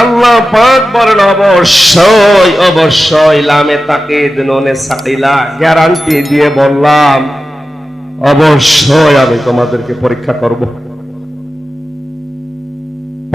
আল্লাহ পাক বলেন, অবশ্যই অবশ্যই, লামে তাকিদ, ননে সাকিলা গ্যারান্টি দিয়ে বললাম, অবশ্যই আমি তোমাদেরকে পরীক্ষা করব।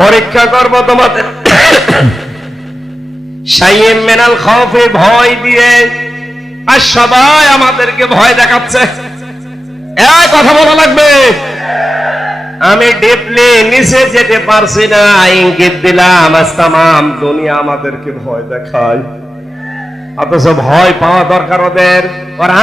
পরীক্ষা করব তোমাদের। সাইয়েম মেনাল খৌফে ভয় দিয়ে, আর সবাই আমাদেরকে ভয় দেখাচ্ছে। এই কথা বলা লাগবে আমি ডিপলি নিচে যেতে পারছি না, ইঙ্গিত দিলাম, আজ তামাম দুনিয়া আমাদেরকে ভয় দেখায়। অথচ ভয় পাওয়া দরকার ওদের।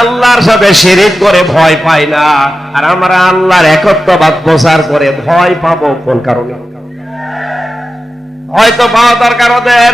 আল্লাহর সাথে শিরিক করে ভয় পায় না, আর আমরা আল্লাহর একত্ববাদ প্রচার করে ভয় পাবো কোন কারণে? হয়তো পাওয়া দরকার ওদের।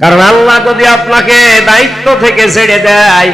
কারণ আল্লাহ যদি আপনাকে দায়িত্ব থেকে ছেড়ে দেয়,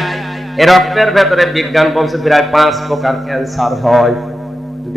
এ রক্তের ভেতরে বিজ্ঞান বলছে, প্রায় পাঁচ প্রকার ক্যান্সার হয়।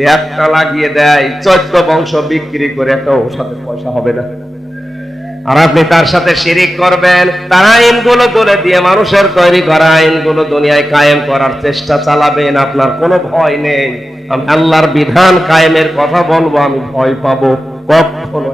একটা লাগিয়ে দেয়, চৈত্য বংশ বিক্রি করে একটা ওষুধের পয়সা হবে না। আর আপনি তার সাথে শিরিক করবেন, তার আইনগুলো তুলে দিয়ে মানুষের তৈরি করা আইনগুলো দুনিয়ায় কায়েম করার চেষ্টা চালাবেন, আপনার কোনো ভয় নেই। আমি আল্লাহর বিধান কায়েমের কথা বলব, আমি ভয় পাবো কখনো।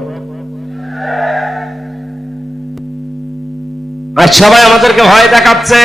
আর সবাই আমাদেরকে ভয় দেখাচ্ছে।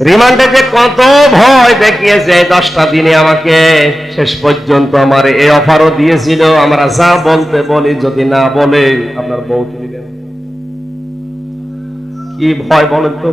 রিমান্ডে যে কত ভয় দেখিয়েছে দশটা দিনে আমাকে, শেষ পর্যন্ত আমার এই অফারও দিয়েছিল। আমরা যা বলতে বলি, যদি না বলে আপনার বউ কি ভয় বলেন তো?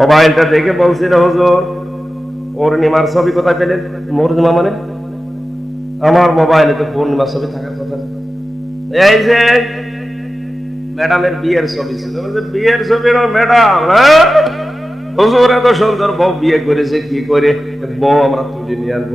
মোবাইলটা দেখে বলছিল, হুজুর, পূর্ণিমার ছবি কোথায় পেলেন? পূর্ণিমা মানে? আমার মোবাইলে তো পূর্ণিমার ছবি থাকার কথা। এই যে ম্যাডামের বিয়ের ছবি ছিল। বিয়ের না হ্যাঁ? হুজুর এত সুন্দর বউ বিয়ে করেছে, কি করে? বউ আমরা তুলে নিয়ে আনব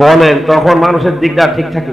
বলেন, তখন মানুষের দিকটা ঠিক থাকে।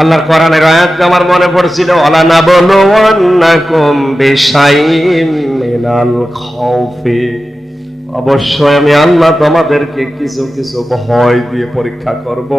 আল্লাহর কোরআনের আমার মনে পড়ছিল বিশাইইম মিনাল খাউফি। অবশ্যই আমি আল্লাহ তোমাদেরকে কিছু কিছু ভয় দিয়ে পরীক্ষা করব।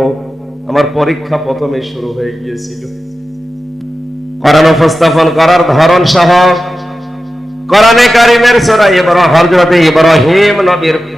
আমার পরীক্ষা প্রথমে শুরু হয়ে গিয়েছিল। কোরআন উপস্থাপন করার ধরন সহ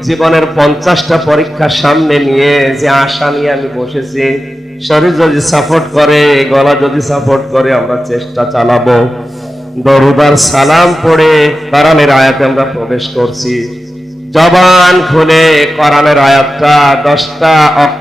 জীবনের 50টা পরীক্ষা সামনে নিয়ে যে আশা নিয়ে আমি বসেছি, শরীর যদি সাপোর্ট করে, গলা যদি সাপোর্ট করে, আমরা চেষ্টা চালাবো। দরুদার সালাম পড়ে কোরআনের আয়াতে আমরা প্রবেশ করছি। জবান খুলে কোরআনের আয়াতটা দশটা অক-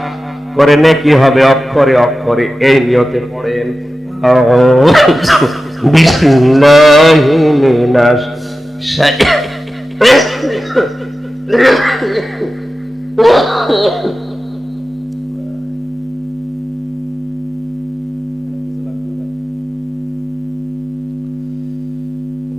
করে নেকি হবে? অক্ষরে অক্ষরে এই নিয়তে পড়েন।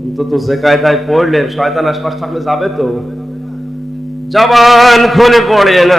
অন্তত যে কায়দায় পড়লে শয়তান আশপাশ থাকলে যাবে তো? জবান খুলে পড়ে পড়েন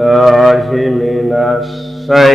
بالله من الشيطان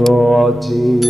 الرجيم.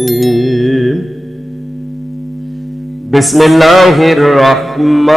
بسم الله الرحمن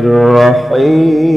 الرحيم.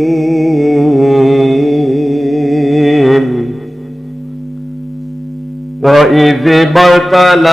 وإذ بطل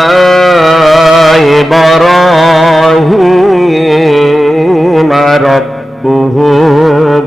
إبراهيم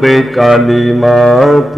بكلمات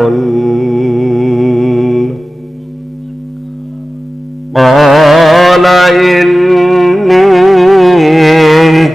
فأتمهن قال إني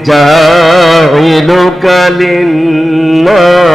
جاعلك للناس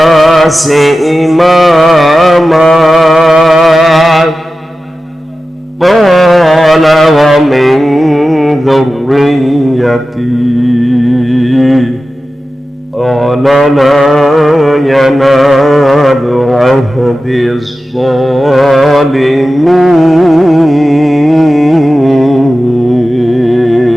إماما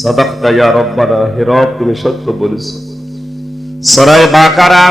সাদাকতা ইয়া রব্বানা হে রব তুমি সত্য সরাই বাকারা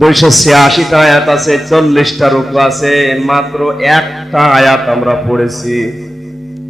দুইশো ছিয়াশিটা আয়াত আছে, চল্লিশটা রুকু আছে, মাত্র একটা আয়াত আমরা পড়েছি।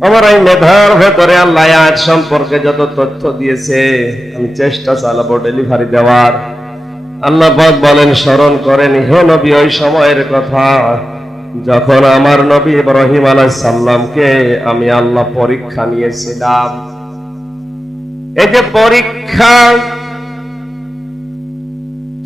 আমার এই মেধার ভেতরে আল্লাহ আয়াত সম্পর্কে যত তথ্য দিয়েছে, আমি চেষ্টা চালাবো ডেলিভারি দেওয়ার। আল্লাহ বলেন, স্মরণ করেন, হে নবী, ওই সময়ের কথা। যখন আমার নবী ইব্রাহিম আলাইহিস সালামকে আমি আল্লাহ পরীক্ষা নিয়েছিলাম, এই যে পরীক্ষা,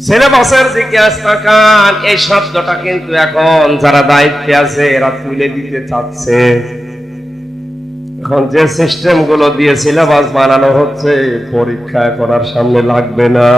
সিলেবাসের দিকে তাকান, এই শব্দটা কিন্তু এখন যারা দায়িত্বে আছে, এরা তুলে দিতে চাচ্ছে। এখন যে সিস্টেমগুলো দিয়ে সিলেবাস বানানো হচ্ছে, পরীক্ষা আর সামনে লাগবে না।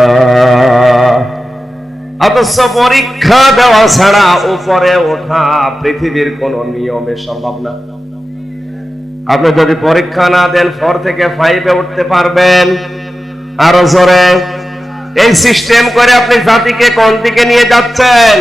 অথচ পরীক্ষা দেওয়া ছাড়া উপরে ওঠা পৃথিবীর কোন নিয়মে সম্ভব না। আপনি যদি পরীক্ষা না দেন, ফোর থেকে ফাইভে উঠতে পারবেন। আরও জোরে। এই সিস্টেম করে আপনি জাতিকে কোন দিকে নিয়ে যাচ্ছেন?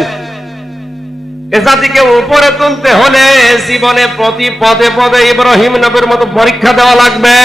এ জাতিকে উপরে তুলতে হলে জীবনে প্রতি পদে পদে ইব্রাহিম নবীর মতো পরীক্ষা দেওয়া লাগবে।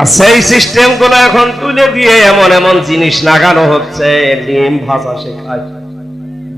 আর সেই সিস্টেমগুলো এখন তুলে দিয়ে এমন এমন জিনিস লাগানো হচ্ছে, ডিম ভাষা শেখায়,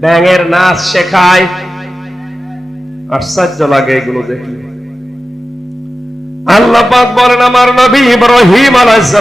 ব্যাঙের নাচ শেখায়। আশ্চর্য লাগে এগুলো দেখি আল্লাহ পাক বলেন, আমার নবী ইব্রাহিম আলাইহিস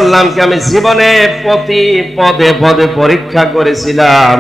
আমি জীবনে প্রতি পদে পদে পরীক্ষা করেছিলাম।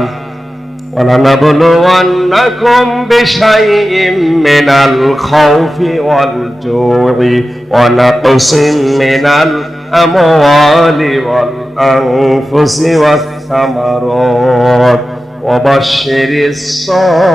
ولنبلونكم بشيء من الخوف والجوع ونقص من الأموال والأنفس والثمرات وبشر الصابرين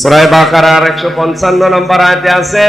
সূরা বাকারার 155 নম্বর আয়াতে আছে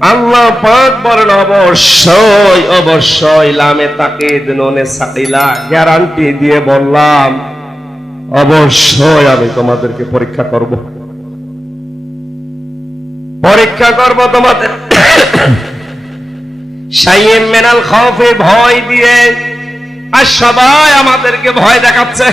আল্লাহ পাক বলেন, অবশ্যই অবশ্যই, লামে তাকিদ, নুনে সাকিলা, গ্যারান্টি দিয়ে বললাম, অবশ্যই আমি তোমাদেরকে পরীক্ষা করব। পরীক্ষা করব তোমাদের। সাইয়েম মেনাল খৌফে ভয় দিয়ে। আর সবাই আমাদেরকে ভয় দেখাচ্ছে।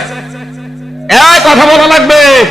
এই কথা বলা লাগবে।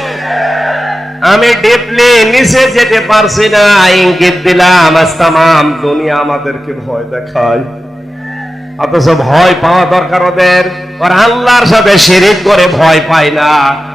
আমি ডিপলি নিচে যেতে পারছি না, ইঙ্গিত দিলাম তাম দুনিয়া আমাদেরকে ভয় দেখায়। অথচ ভয় পাওয়া দরকার ওদের। আল্লাহর সাথে শিরিক করে ভয় পায় না,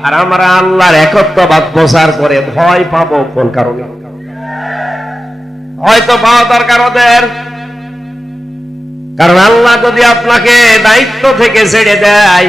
আর আমরা আল্লাহর একত্ববাদ প্রচার করে ভয় পাবো কোন কারণে? হয়তো পাওয়া দরকার ওদের। কারণ আল্লাহ যদি আপনাকে দায়িত্ব থেকে ছেড়ে দেয়,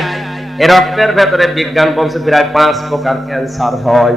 এ রক্তের ভেতরে বিজ্ঞান বলছে, প্রায় পাঁচ প্রকার ক্যান্সার হয়।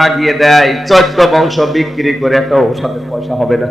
লাগিয়ে দেয় বংশ বিক্রি করে একটা ওর সাথে পয়সা হবে না।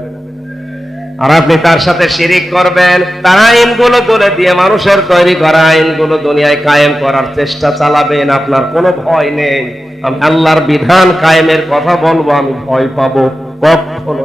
আর আপনি তার সাথে শিরিক করবেন, তার আইনগুলো দিয়ে মানুষের তৈরি করা আইনগুলো দুনিয়ায় কায়েম করার চেষ্টা চালাবেন, আপনার কোনো ভয় নেই। আমি আল্লাহর বিধান কায়েমের কথা বলব, আমি ভয় পাবো কখনো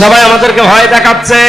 সবাই আমাদেরকে ভয় দেখাচ্ছে।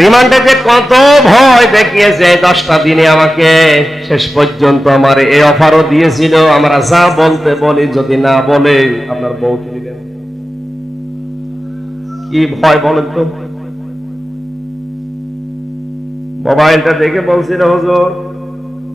রিমান্ডে যে কত ভয় দেখিয়েছে, দশটা দিনে আমাকে শেষ পর্যন্ত আমার এই অফারও দিয়েছিল। আমরা যা বলতে বলি, যদি না বলে আপনার বউ কি ভয় বলেন তো? মোবাইলটা দেখে বলছিল, হুজুর,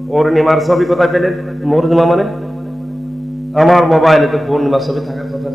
পূর্ণিমার ছবি কোথায় পেলেন? পূর্ণিমা মানে? আমার মোবাইলে তো পূর্ণিমার ছবি থাকার কথা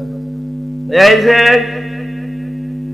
এই যে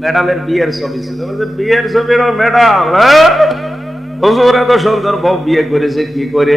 ম্যাডামের বিয়ের ছবি ছিল। বিয়ের ছবি না ম্যাডাম হ্যাঁ? হুজুর এত সুন্দর বউ বিয়ে করেছে, কি করে?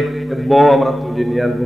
বউ আমরা তুলে নিয়ে আসব।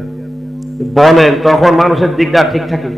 বলেন, তখন মানুষের দিকটা ঠিক থাকে।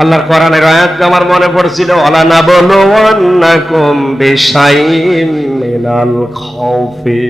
আল্লাহর আয়াত আমার মনে পড়ছিল, ওয়ালা নাবলুওয়ান্নাকুম বিশাইইম মিনাল খাউফি।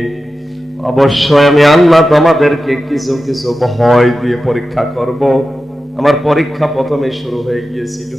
অবশ্যই আমি আল্লাহ তোমাদেরকে কিছু কিছু ভয় দিয়ে পরীক্ষা করব। আমার পরীক্ষা প্রথমে শুরু হয়ে গিয়েছিল।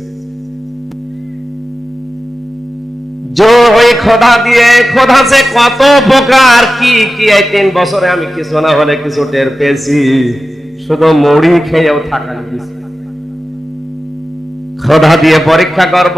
খোদা দিয়ে পরীক্ষা করব।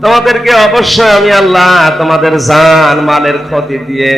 তোমাদেরকে অবশ্যই আমি আল্লাহ তোমাদের জান, মালের ক্ষতি দিয়ে,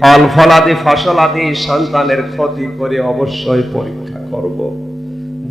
ফল ফলাদি, ফসলাদি, সন্তানের ক্ষতি করে অবশ্যই পরীক্ষা করব।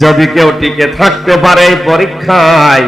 যদি কেউ টিকে থাকতে পারে পরীক্ষায়,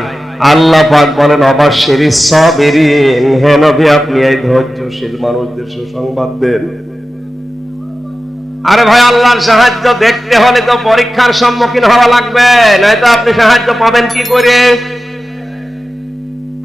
আল্লাহ পাক বলেন, অবশ্যই সবেরিন। হে নবী, আপনি এই ধৈর্যশীল মানুষদের সুসংবাদ দেন। আরে ভাই, আল্লাহর সাহায্য দেখতে হলে তো পরীক্ষার সম্মুখীন হওয়া লাগবে, নয়তো আপনি সাহায্য পাবেন কি করে?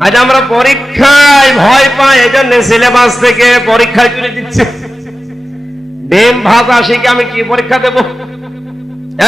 আজ আমরা পরীক্ষায় ভয় পাই এই জন্য সিলেবাস থেকে পরীক্ষায় তুলে দিচ্ছে। ডিম ভাষা শিখে আমি কি পরীক্ষা দেব?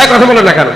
এক কথা বলে না কেন?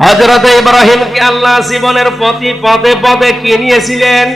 হজরত ইব্রাহিমকে আল্লাহ জীবনের প্রতি পদে পদে কি নিয়েছিলেন?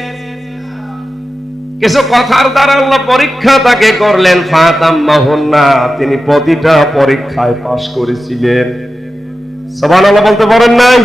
কিছু কথার দ্বারা আল্লাহ পরীক্ষা তাকে করলেন ফাতাম মাহুন্না তিনি প্রতিটা পরীক্ষায় পাশ করেছিলেন। সবান আল্লাহ বলতে পারেন নাই?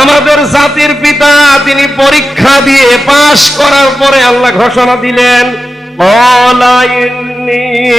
আমাদের জাতির পিতা, তিনি পরীক্ষা দিয়ে পাশ করার পরে আল্লাহ ঘোষণা দিলেন "ক্বালা ইন্নী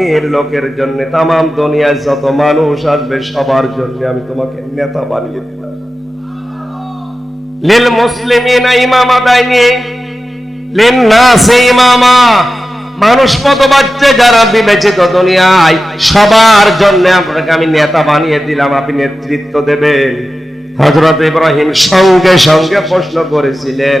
মানুষ সবার মতো বাচ্চা যারা বিবেচিত দুনিয়ায়, সবার জন্য আপনাকে আমি নেতা বানিয়ে দিলাম, আপনি নেতৃত্ব দেবেন। হজরত ইব্রাহিম সঙ্গে সঙ্গে প্রশ্ন করেছিলেন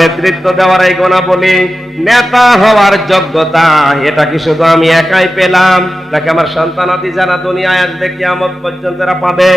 নেতৃত্ব দেওয়ার এই গোনা বলি নেতা হওয়ার যোগ্যতা, এটা কি শুধু আমি একাই পেলাম? নাকি আমার সন্তানাদি যারা দুনিয়ায় আসবে, কিয়ামত পর্যন্ত পাবে?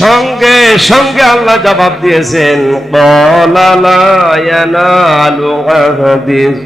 সঙ্গে সঙ্গে আল্লাহ জবাব দিয়েছেন "ক্বালা লা ইয়ানালু আহদিজ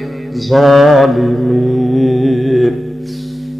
জালিমিন।"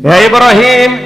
ইব্রাহিম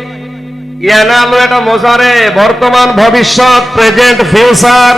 বর্তমান ভবিষ্যৎ, প্রেজেন্ট, ফিউচার।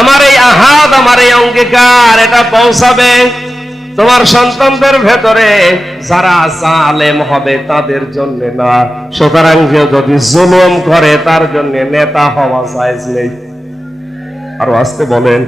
আমার এই আহাদ, আমার এই অঙ্গীকার, এটা পৌঁছাবে তোমার সন্তানদের ভেতরে। যারা জালেম হবে, তাদের জন্য না। সুতরাং কেউ যদি জুলুম করে, তার জন্য নেতা হওয়া নেই। আরও আসতে বলেন।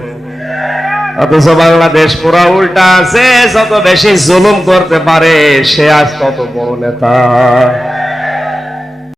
অথচ বাংলাদেশ পুরা উল্টা আছে, যত বেশি জুলুম করতে পারে, সে আজ তত বড় নেতা।